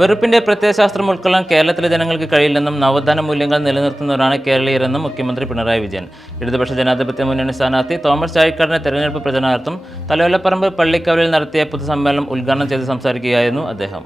വെറുപ്പിന്റെ പ്രത്യയശാസ്ത്രം ഉൾക്കൊള്ളാൻ കേരളത്തിലെ ജനങ്ങൾക്ക് കഴിയില്ലെന്നും നവോത്ഥാന മൂല്യങ്ങൾ നിലനിർത്തുന്നവരാണ് കേരളീയരെന്നും മുഖ്യമന്ത്രി പിണറായി വിജയൻ. ഇടതുപക്ഷ ജനാധിപത്യ മുന്നണി സ്ഥാനാർത്ഥി തോമസ് ചാഴിക്കാടിന്റെ തെരഞ്ഞെടുപ്പ് പ്രചരണാർത്ഥം തലവലപ്പറമ്പ് പള്ളിക്കവലിൽ നടത്തിയ പൊതുസമ്മേളനം ഉദ്ഘാടനം ചെയ്ത് സംസാരിക്കുകയായിരുന്നു അദ്ദേഹം.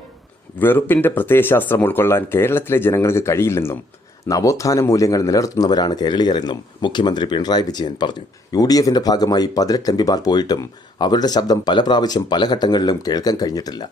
വെറുപ്പിന്റെ പ്രത്യയശാസ്ത്രം ഉൾക്കൊള്ളാൻ കേരളത്തിലെ ജനങ്ങൾക്ക് കഴിയില്ലെന്നും നവോത്ഥാന മൂല്യങ്ങൾ നിലനിർത്തുന്നവരാണ് കേരളീയരെന്നും മുഖ്യമന്ത്രി പിണറായി വിജയൻ പറഞ്ഞു. യു ഡി എഫിന്റെ ഭാഗമായി പതിനെട്ട് എംപിമാർ പോയിട്ടും അവരുടെ ശബ്ദം പല പ്രാവശ്യം പല ഘട്ടങ്ങളിലും കേൾക്കാൻ കഴിഞ്ഞിട്ടില്ല.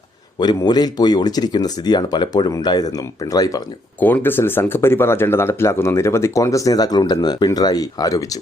ഒരു മൂലയിൽ പോയി ഒളിച്ചിരിക്കുന്ന സ്ഥിതിയാണ് പലപ്പോഴും ഉണ്ടായതെന്നും പിണറായി പറഞ്ഞു. കോൺഗ്രസിൽ സംഘപരിവാർ അജണ്ട നടപ്പിലാക്കുന്ന നിരവധി കോൺഗ്രസ് നേതാക്കളുണ്ടെന്ന് പിണറായി ആരോപിച്ചു.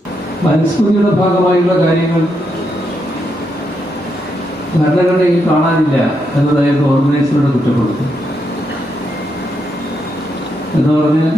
ഭാഗമായുള്ള കാര്യങ്ങൾ ഭരണഘടനയിൽ കാണാനില്ല എന്നതായിരുന്നു ഓർഗനൈസറുടെ കുറ്റപ്പെടുത്തൽ. എന്ന് പറഞ്ഞാൽ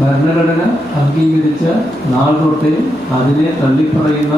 ഭരണഘടന അംഗീകരിച്ച നാൾ തൊട്ടേ അതിനെ തള്ളിപ്പറയുന്ന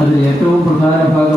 അതിൽ ഏറ്റവും പ്രധാന ഭാഗമായ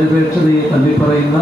മതനിരപേക്ഷതയെ തള്ളിപ്പറയുന്ന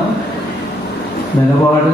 നിലപാട്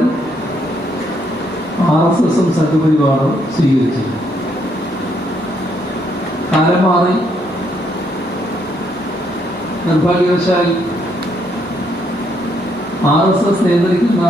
ആർ എസ് എസും സംഘപരിവാറും സ്വീകരിച്ചിരുന്നു. കാലം മാറി. നിർഭാഗ്യവശാൽ ആർ എസ് എസ് നിയന്ത്രിക്കുന്ന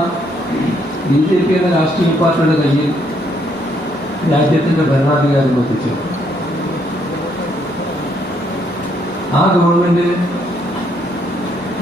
ബി ജെ പി എന്ന രാഷ്ട്രീയ പാർട്ടിയുടെ കയ്യിൽ രാജ്യത്തിന്റെ ഭരണാധികാരം എത്തിച്ചു ആ ഗവൺമെന്റ്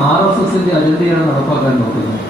ആർ എസ് എസിന്റെ അജണ്ടയാണ് നടപ്പാക്കാൻ നോക്കുന്നത്.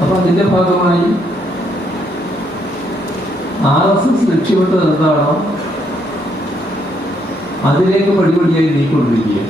അപ്പൊ അതിന്റെ ഭാഗമായി ആർ എസ് എസ് ലക്ഷ്യമിട്ടത് എന്താണോ അതിലേക്ക് പടിപടിയായി നീക്കൊണ്ടിരിക്കുക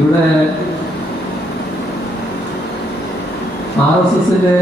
ഇവിടെ ആർ എസ് എസിന്റെ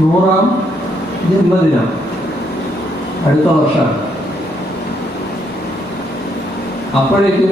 നൂറാം ജന്മദിനം അടുത്ത വർഷമാണ്. അപ്പോഴേക്ക്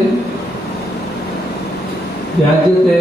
രാജ്യത്തെ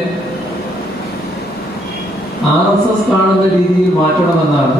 ആർ എസ് എസ് കാണുന്ന രീതിയിൽ മാറ്റണമെന്നാണ്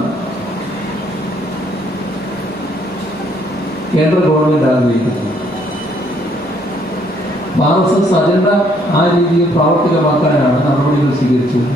കേന്ദ്ര ഗവൺമെന്റ് ആഗ്രഹിക്കുന്നത്. ആർ എസ് എസ് അജണ്ട ആ രീതിയിൽ പ്രാവർത്തികമാക്കാനാണ് നടപടികൾ സ്വീകരിച്ചത്.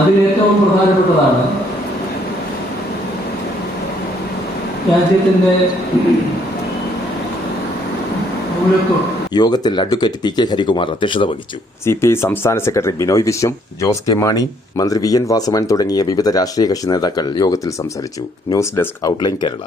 അതിലേറ്റവും പ്രധാനപ്പെട്ടതാണ് രാജ്യത്തിന്റെ യോഗത്തിൽ അഡ്വക്കേറ്റ് പി കെ ഹരികുമാർ അധ്യക്ഷത വഹിച്ചു. സി പി ഐ സംസ്ഥാന സെക്രട്ടറി ബിനോയ് വിശ്വം ജോസ് കെ മാണി മന്ത്രി വി എൻ വാസവൻ തുടങ്ങിയ വിവിധ രാഷ്ട്രീയ കക്ഷി നേതാക്കൾ യോഗത്തിൽ സംസാരിച്ചു. News desk outline Kerala.